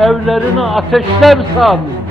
evlerini ateşler Sami.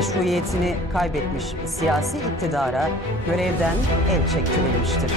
meşruiyetini kaybetmiş siyasi iktidara görevden el çektirilmiştir.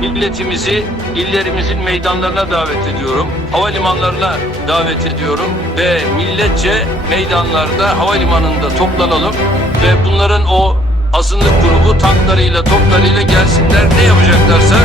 Milletimizi illerimizin meydanlarına davet ediyorum. Havalimanlarına davet ediyorum ve milletçe meydanlarda havalimanında toplanalım ve bunların o azınlık grubu tanklarıyla toplarıyla gelsinler ne yapacaklarsa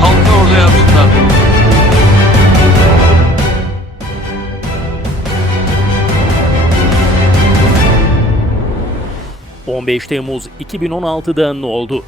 halka orada yapsınlar. 15 Temmuz 2016'da ne oldu?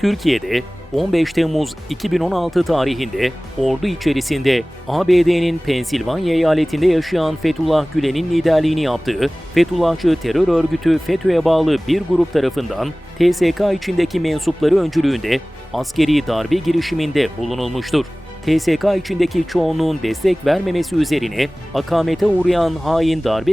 Türkiye'de 15 Temmuz 2016 tarihinde ordu içerisinde ABD'nin Pensilvanya eyaletinde yaşayan Fethullah Gülen'in liderliğini yaptığı Fethullahçı terör örgütü FETÖ'ye bağlı bir grup tarafından TSK içindeki mensupları öncülüğünde askeri darbe girişiminde bulunulmuştur. TSK içindeki çoğunluğun destek vermemesi üzerine akamete uğrayan hain darbe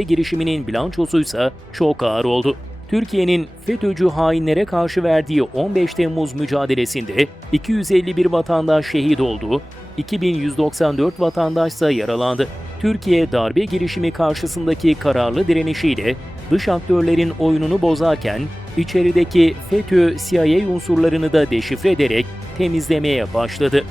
girişiminin bilançosuysa çok ağır oldu. Türkiye'nin FETÖ'cü hainlere karşı verdiği 15 Temmuz mücadelesinde 251 vatandaş şehit oldu, 2194 vatandaşsa yaralandı. Türkiye darbe girişimi karşısındaki kararlı direnişiyle dış aktörlerin oyununu bozarken içerideki FETÖ CIA unsurlarını da deşifre ederek temizlemeye başladı.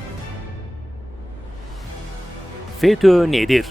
FETÖ nedir?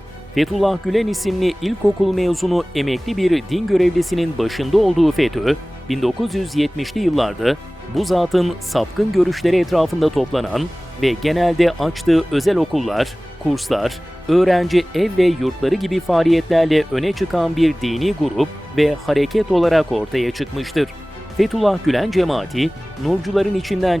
Fethullah Gülen isimli ilkokul mezunu emekli bir din görevlisinin başında olduğu FETÖ, 1970'li yıllarda bu zatın sapkın görüşleri etrafında toplanan ve genelde açtığı özel okullar, kurslar, öğrenci ev ve yurtları gibi faaliyetlerle öne çıkan bir dini grup ve hareket olarak ortaya çıkmıştır. Fethullah Gülen cemaati Nurcuların içinden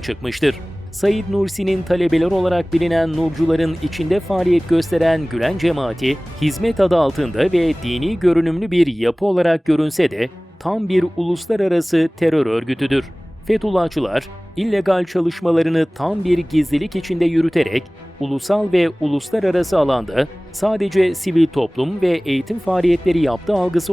çıkmıştır. Said Nursi'nin talebeler olarak bilinen Nurcuların içinde faaliyet gösteren Gülen cemaati, hizmet adı altında ve dini görünümlü bir yapı olarak görünse de tam bir uluslararası terör örgütüdür. Fethullahçılar, illegal çalışmalarını tam bir gizlilik içinde yürüterek, ulusal ve uluslararası alanda sadece sivil toplum ve eğitim faaliyetleri yaptığı algısı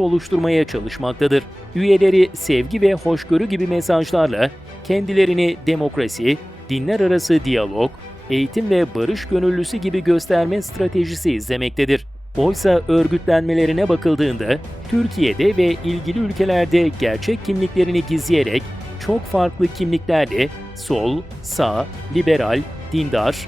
oluşturmaya çalışmaktadır. Üyeleri sevgi ve hoşgörü gibi mesajlarla kendilerini demokrasi, dinler arası diyalog, eğitim ve barış gönüllüsü gibi gösterme stratejisi izlemektedir. Oysa örgütlenmelerine bakıldığında Türkiye'de ve ilgili ülkelerde gerçek kimliklerini gizleyerek çok farklı kimliklerle sol, sağ, liberal, dindar,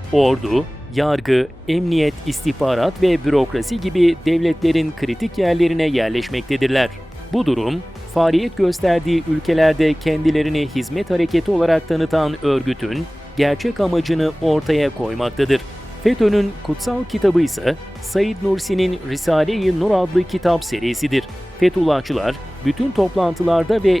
ordu, yargı, emniyet, istihbarat ve bürokrasi gibi devletlerin kritik yerlerine yerleşmektedirler. Bu durum, faaliyet gösterdiği ülkelerde kendilerini hizmet hareketi olarak tanıtan örgütün gerçek amacını ortaya koymaktadır. FETÖ'nün kutsal kitabı ise Said Nursi'nin Risale-i Nur adlı kitap serisidir. Fethullahçılar bütün toplantılarda ve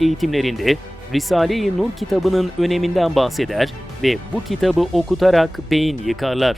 eğitimlerinde Risale-i Nur kitabının öneminden bahseder ve bu kitabı okutarak beyin yıkarlar.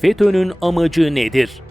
FETÖ'nün amacı nedir?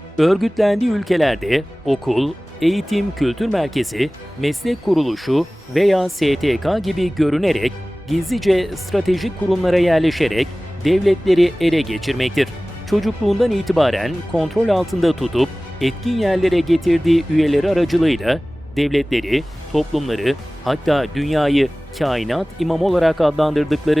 Örgütlendiği ülkelerde okul, eğitim kültür merkezi, meslek kuruluşu veya STK gibi görünerek gizlice stratejik kurumlara yerleşerek devletleri ele geçirmektir. Çocukluğundan itibaren kontrol altında tutup etkin yerlere getirdiği üyeleri aracılığıyla devletleri, toplumları, hatta dünyayı kainat imam olarak adlandırdıkları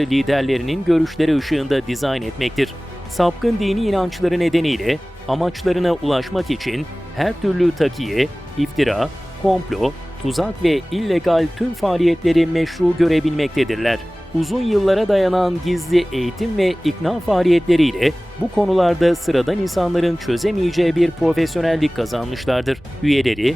liderlerinin görüşleri ışığında dizayn etmektir. Sapkın dini inançları nedeniyle amaçlarına ulaşmak için her türlü takiye, iftira, komplo, tuzak ve illegal tüm faaliyetleri meşru görebilmektedirler. Uzun yıllara dayanan gizli eğitim ve ikna faaliyetleriyle bu konularda sıradan insanların çözemeyeceği bir profesyonellik kazanmışlardır. Üyeleri,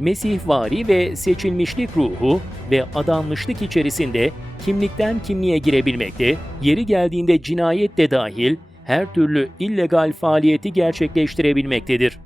mesihvari ve seçilmişlik ruhu ve adanmışlık içerisinde kimlikten kimliğe girebilmekte, yeri geldiğinde cinayet de dahil her türlü illegal faaliyeti gerçekleştirebilmektedir.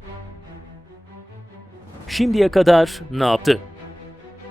Şimdiye kadar ne yaptı?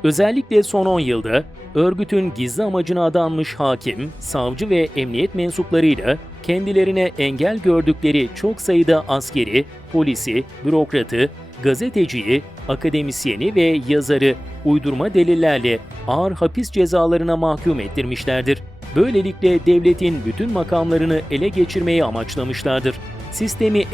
Özellikle son 10 yılda örgütün gizli amacına adanmış hakim, savcı ve emniyet mensuplarıyla kendilerine engel gördükleri çok sayıda askeri, polisi, bürokratı, gazeteciyi, akademisyeni ve yazarı uydurma delillerle ağır hapis cezalarına mahkum ettirmişlerdir. Böylelikle devletin bütün makamlarını ele geçirmeyi amaçlamışlardır. Sistemi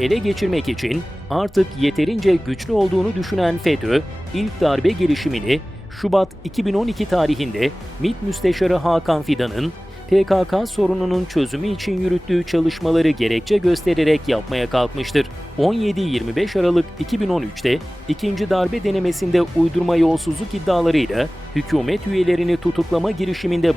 ele geçirmek için artık yeterince güçlü olduğunu düşünen FETÖ, ilk darbe girişimini Şubat 2012 tarihinde MİT Müsteşarı Hakan Fidan'ın PKK sorununun çözümü için yürüttüğü çalışmaları gerekçe göstererek yapmaya kalkmıştır. 17-25 Aralık 2013'te ikinci darbe denemesinde uydurma yolsuzluk iddialarıyla hükümet üyelerini tutuklama girişiminde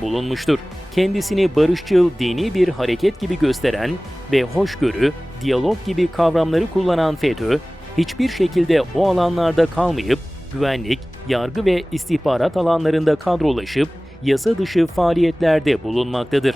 bulunmuştur. Kendisini barışçıl dini bir hareket gibi gösteren ve hoşgörü, diyalog gibi kavramları kullanan FETÖ, hiçbir şekilde o alanlarda kalmayıp güvenlik, yargı ve istihbarat alanlarında kadrolaşıp yasa dışı faaliyetlerde bulunmaktadır.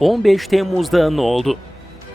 15 Temmuz'da ne oldu?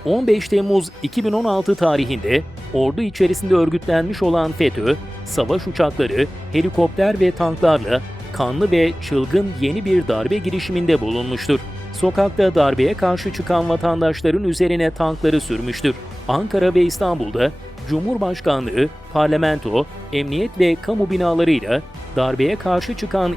15 Temmuz 2016 tarihinde ordu içerisinde örgütlenmiş olan FETÖ, savaş uçakları, helikopter ve tanklarla kanlı ve çılgın yeni bir darbe girişiminde bulunmuştur. Sokakta darbeye karşı çıkan vatandaşların üzerine tankları sürmüştür. Ankara ve İstanbul'da Cumhurbaşkanlığı, parlamento, emniyet ve kamu binalarıyla darbeye karşı çıkan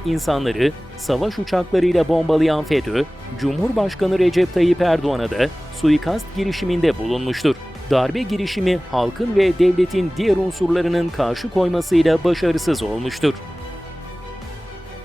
insanları savaş uçaklarıyla bombalayan FETÖ, Cumhurbaşkanı Recep Tayyip Erdoğan'a da suikast girişiminde bulunmuştur. Darbe girişimi halkın ve devletin diğer unsurlarının karşı koymasıyla başarısız olmuştur.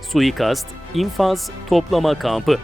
Suikast, infaz, toplama kampı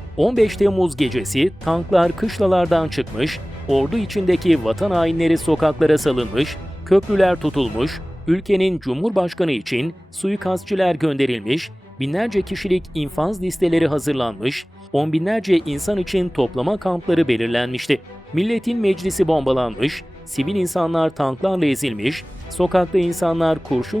15 Temmuz gecesi tanklar kışlalardan çıkmış, ordu içindeki vatan hainleri sokaklara salınmış, köprüler tutulmuş, ülkenin cumhurbaşkanı için suikastçiler gönderilmiş, binlerce kişilik infaz listeleri hazırlanmış, on binlerce insan için toplama kampları belirlenmişti. Milletin meclisi bombalanmış, sivil insanlar tanklarla ezilmiş, sokakta insanlar kurşun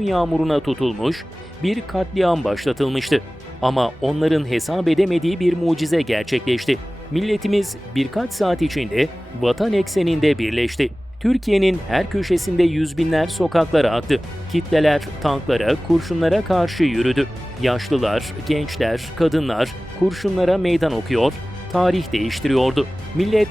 yağmuruna tutulmuş, bir katliam başlatılmıştı. Ama onların hesap edemediği bir mucize gerçekleşti. Milletimiz birkaç saat içinde vatan ekseninde birleşti. Türkiye'nin her köşesinde yüz binler sokaklara aktı. Kitleler tanklara, kurşunlara karşı yürüdü. Yaşlılar, gençler, kadınlar kurşunlara meydan okuyor, tarih değiştiriyordu. Millet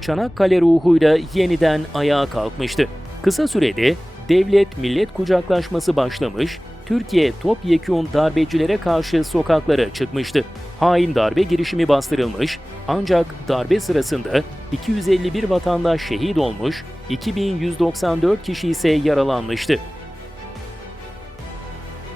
Çanakkale ruhuyla yeniden ayağa kalkmıştı. Kısa sürede devlet millet kucaklaşması başlamış, Türkiye topyekun darbecilere karşı sokaklara çıkmıştı. Hain darbe girişimi bastırılmış ancak darbe sırasında 251 vatandaş şehit olmuş, 2194 kişi ise yaralanmıştı.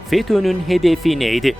FETÖ'nün hedefi neydi?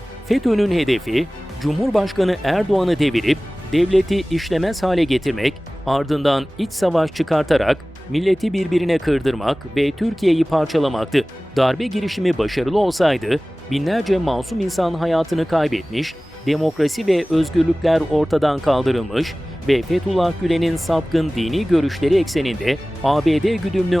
FETÖ'nün hedefi Cumhurbaşkanı Erdoğan'ı devirip devleti işlemez hale getirmek, ardından iç savaş çıkartarak milleti birbirine kırdırmak ve Türkiye'yi parçalamaktı. Darbe girişimi başarılı olsaydı binlerce masum insan hayatını kaybetmiş, demokrasi ve özgürlükler ortadan kaldırılmış ve Fethullah Gülen'in sapkın dini görüşleri ekseninde ABD güdümlü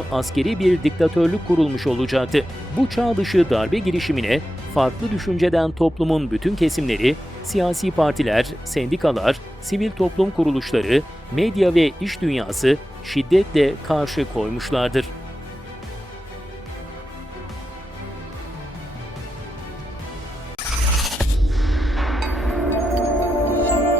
askeri bir diktatörlük kurulmuş olacaktı. Bu çağ dışı darbe girişimine farklı düşünceden toplumun bütün kesimleri, siyasi partiler, sendikalar, sivil toplum kuruluşları, medya ve iş dünyası şiddetle karşı koymuşlardır.